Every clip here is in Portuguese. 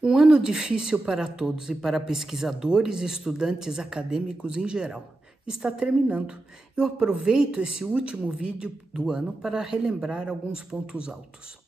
Um ano difícil para todos e para pesquisadores e estudantes acadêmicos em geral. Está terminando. Eu aproveito esse último vídeo do ano para relembrar alguns pontos altos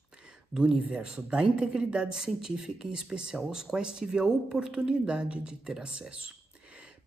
do universo da integridade científica, em especial aos quais tive a oportunidade de ter acesso.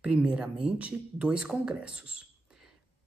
Primeiramente, dois congressos,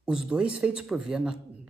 os dois feitos por via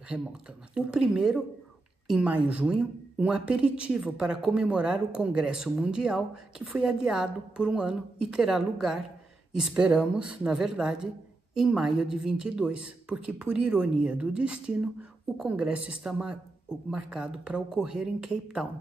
remota. O primeiro, em maio junho, um aperitivo para comemorar o Congresso Mundial, que foi adiado por um ano e terá lugar, esperamos, na verdade, em maio de 22, porque, por ironia do destino, o Congresso está marcado para ocorrer em Cape Town.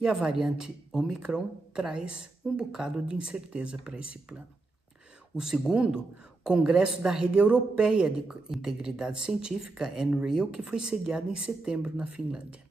E a variante Omicron traz um bocado de incerteza para esse plano. O segundo, Congresso da Rede Europeia de Integridade Científica, NRIO, que foi sediado em setembro na Finlândia.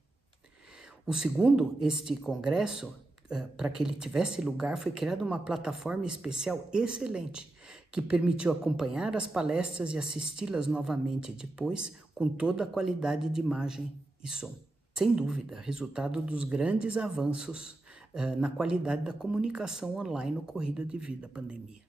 O segundo, este congresso, uh, para que ele tivesse lugar, foi criada uma plataforma especial excelente, que permitiu acompanhar as palestras e assisti-las novamente depois, com toda a qualidade de imagem e som. Sem dúvida, resultado dos grandes avanços uh, na qualidade da comunicação online ocorrida devido à pandemia.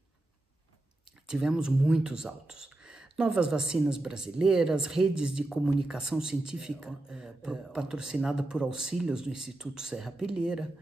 Tivemos muitos altos novas vacinas brasileiras, redes de comunicação científica é, é, patrocinada por auxílios do Instituto Serra Pilheira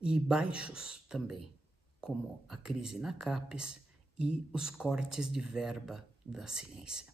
e baixos também, como a crise na CAPES e os cortes de verba da ciência.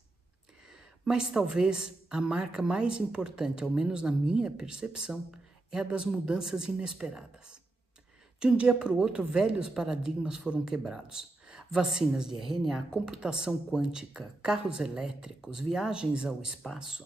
Mas talvez a marca mais importante, ao menos na minha percepção, é a das mudanças inesperadas. De um dia para o outro, velhos paradigmas foram quebrados vacinas de RNA, computação quântica, carros elétricos, viagens ao espaço,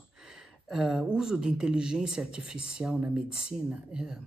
uh, uso de inteligência artificial na medicina. Uh,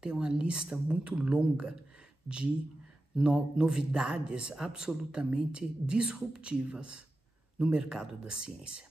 tem uma lista muito longa de no novidades absolutamente disruptivas no mercado da ciência.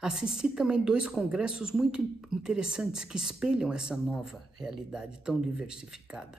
Assisti também dois congressos muito interessantes que espelham essa nova realidade tão diversificada.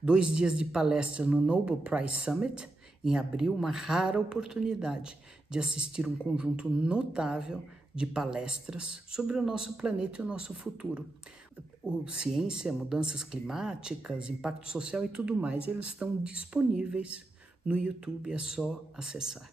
Dois dias de palestra no Nobel Prize Summit em abril, uma rara oportunidade de assistir um conjunto notável de palestras sobre o nosso planeta e o nosso futuro. O ciência, mudanças climáticas, impacto social e tudo mais, eles estão disponíveis no YouTube, é só acessar.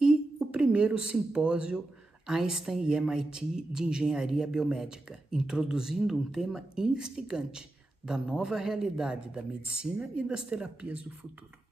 E o primeiro simpósio Einstein e MIT de Engenharia Biomédica, introduzindo um tema instigante da nova realidade da medicina e das terapias do futuro.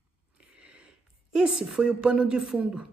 Esse foi o pano de fundo,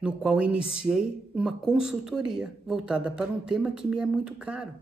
no qual iniciei uma consultoria voltada para um tema que me é muito caro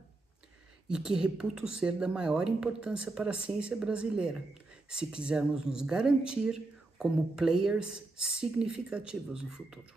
e que reputo ser da maior importância para a ciência brasileira, se quisermos nos garantir como players significativos no futuro.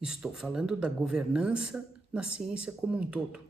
Estou falando da governança na ciência como um todo,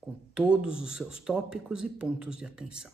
com todos os seus tópicos e pontos de atenção.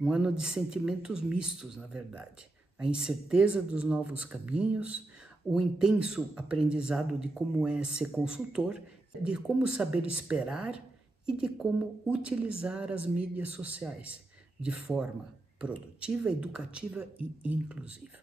Um ano de sentimentos mistos, na verdade a incerteza dos novos caminhos, o intenso aprendizado de como é ser consultor, de como saber esperar e de como utilizar as mídias sociais de forma produtiva, educativa e inclusiva.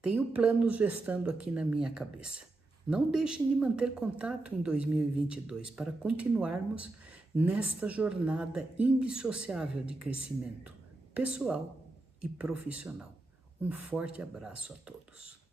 Tenho planos gestando aqui na minha cabeça. Não deixem de manter contato em 2022 para continuarmos nesta jornada indissociável de crescimento pessoal e profissional. Um forte abraço a todos.